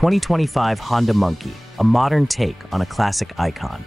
2025 Honda Monkey, a modern take on a classic icon.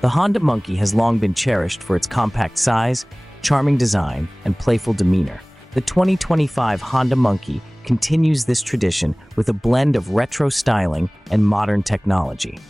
The Honda Monkey has long been cherished for its compact size, charming design, and playful demeanor. The 2025 Honda Monkey continues this tradition with a blend of retro styling and modern technology.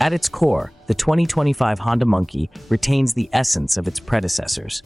At its core, the 2025 Honda Monkey retains the essence of its predecessors.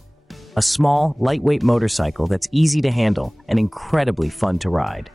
A small, lightweight motorcycle that's easy to handle and incredibly fun to ride.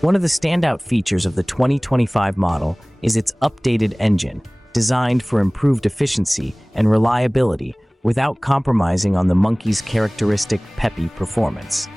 One of the standout features of the 2025 model is its updated engine, designed for improved efficiency and reliability without compromising on the Monkey's characteristic peppy performance.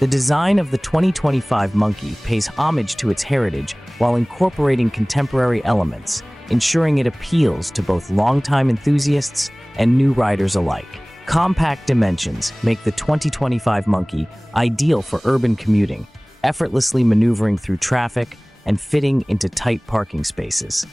The design of the 2025 Monkey pays homage to its heritage while incorporating contemporary elements, ensuring it appeals to both longtime enthusiasts and new riders alike. Compact dimensions make the 2025 Monkey ideal for urban commuting, effortlessly maneuvering through traffic and fitting into tight parking spaces.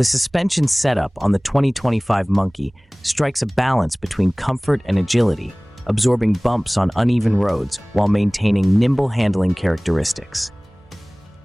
The suspension setup on the 2025 Monkey strikes a balance between comfort and agility, absorbing bumps on uneven roads while maintaining nimble handling characteristics.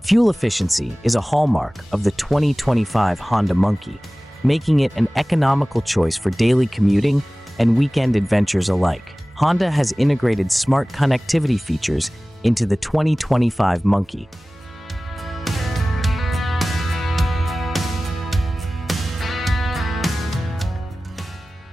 Fuel efficiency is a hallmark of the 2025 Honda Monkey, making it an economical choice for daily commuting and weekend adventures alike. Honda has integrated smart connectivity features into the 2025 Monkey,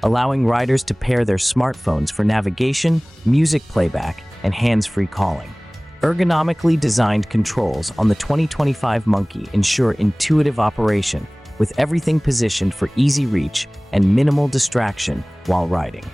allowing riders to pair their smartphones for navigation, music playback, and hands-free calling. Ergonomically designed controls on the 2025 Monkey ensure intuitive operation, with everything positioned for easy reach and minimal distraction while riding.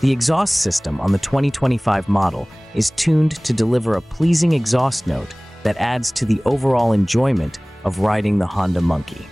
The exhaust system on the 2025 model is tuned to deliver a pleasing exhaust note that adds to the overall enjoyment of riding the Honda Monkey.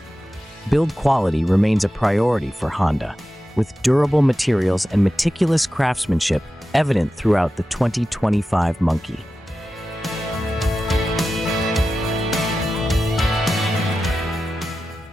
Build quality remains a priority for Honda, with durable materials and meticulous craftsmanship evident throughout the 2025 Monkey.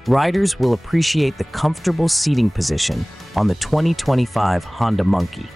Riders will appreciate the comfortable seating position on the 2025 Honda Monkey,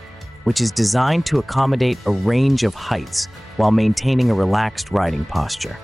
which is designed to accommodate a range of heights while maintaining a relaxed riding posture.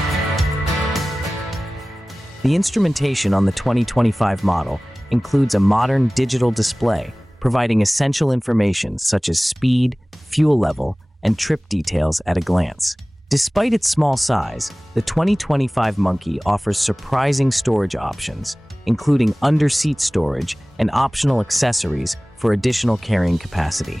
The instrumentation on the 2025 model includes a modern digital display providing essential information such as speed, fuel level, and trip details at a glance. Despite its small size, the 2025 Monkey offers surprising storage options, including under-seat storage and optional accessories for additional carrying capacity.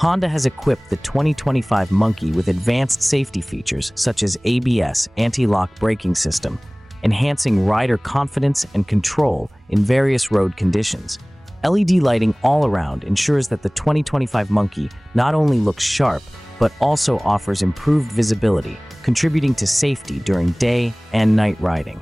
Honda has equipped the 2025 Monkey with advanced safety features such as ABS anti-lock braking system, enhancing rider confidence and control in various road conditions. LED lighting all around ensures that the 2025 Monkey not only looks sharp, but also offers improved visibility, contributing to safety during day and night riding.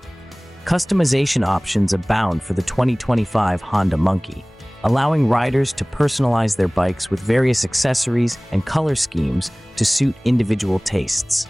Customization options abound for the 2025 Honda Monkey, allowing riders to personalize their bikes with various accessories and color schemes to suit individual tastes.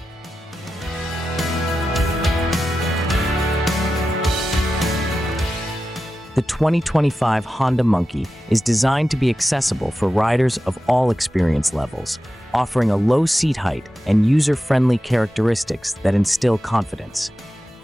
The 2025 Honda Monkey is designed to be accessible for riders of all experience levels, offering a low seat height and user-friendly characteristics that instill confidence.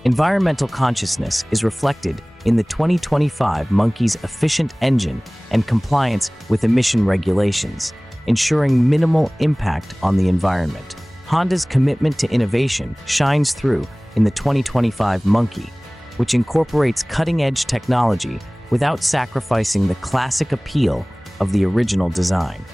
Environmental consciousness is reflected in the 2025 Monkey's efficient engine and compliance with emission regulations, ensuring minimal impact on the environment. Honda's commitment to innovation shines through in the 2025 Monkey, which incorporates cutting-edge technology without sacrificing the classic appeal of the original design.